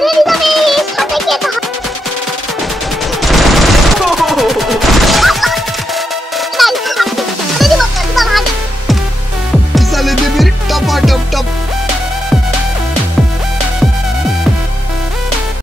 ャ